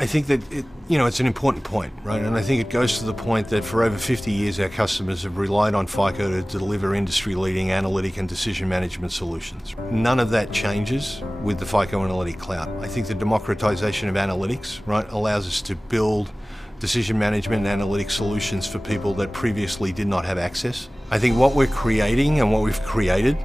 I think that it, you know it's an important point, right? And I think it goes to the point that for over 50 years, our customers have relied on FICO to deliver industry-leading analytic and decision management solutions. None of that changes with the FICO Analytic Cloud. I think the democratization of analytics, right, allows us to build decision management and analytic solutions for people that previously did not have access. I think what we're creating and what we've created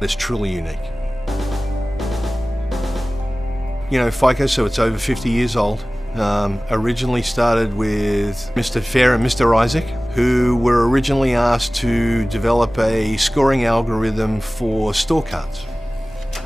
is truly unique. You know, FICO, so it's over 50 years old. Um, originally started with Mr. Fair and Mr. Isaac, who were originally asked to develop a scoring algorithm for store cards.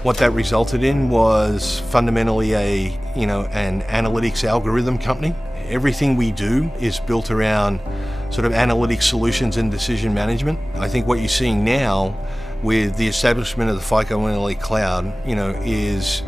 What that resulted in was fundamentally a, you know, an analytics algorithm company. Everything we do is built around sort of analytic solutions and decision management. I think what you're seeing now with the establishment of the FICO Analytic Cloud, you know, is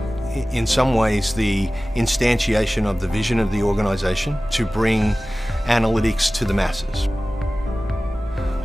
in some ways the instantiation of the vision of the organization to bring analytics to the masses.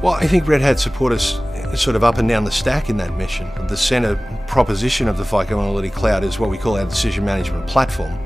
Well, I think Red Hat support us uh, sort of up and down the stack in that mission. The center proposition of the FICO Analytic Cloud is what we call our decision management platform.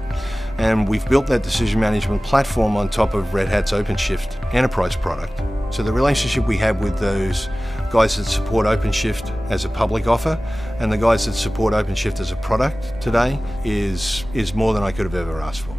And we've built that decision management platform on top of Red Hat's OpenShift enterprise product. So the relationship we have with those guys that support OpenShift as a public offer and the guys that support OpenShift as a product today is, is more than I could have ever asked for.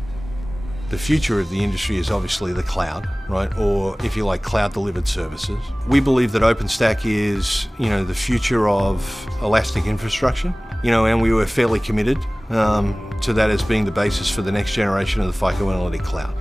The future of the industry is obviously the cloud, right? Or if you like, cloud delivered services. We believe that OpenStack is, you know, the future of elastic infrastructure, you know, and we were fairly committed um, to that as being the basis for the next generation of the FICO Analytic Cloud.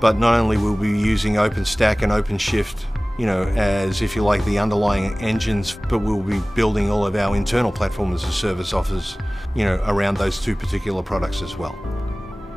But not only will we be using OpenStack and OpenShift you know, as if you like the underlying engines, but we'll be building all of our internal platform as a service offers, you know, around those two particular products as well.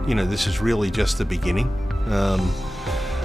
You know, this is really just the beginning. Um,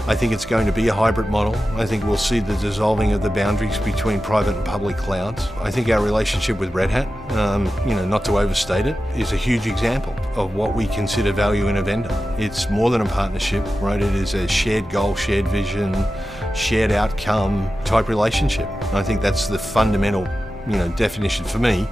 I think it's going to be a hybrid model. I think we'll see the dissolving of the boundaries between private and public clouds. I think our relationship with Red Hat, um, you know, not to overstate it, is a huge example of what we consider value in a vendor. It's more than a partnership, right? It is a shared goal, shared vision, shared outcome type relationship. And I think that's the fundamental, you know, definition for me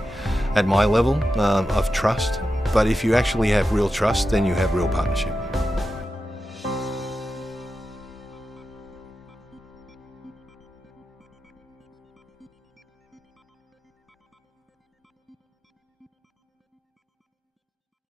at my level um, of trust. But if you actually have real trust, then you have real partnership.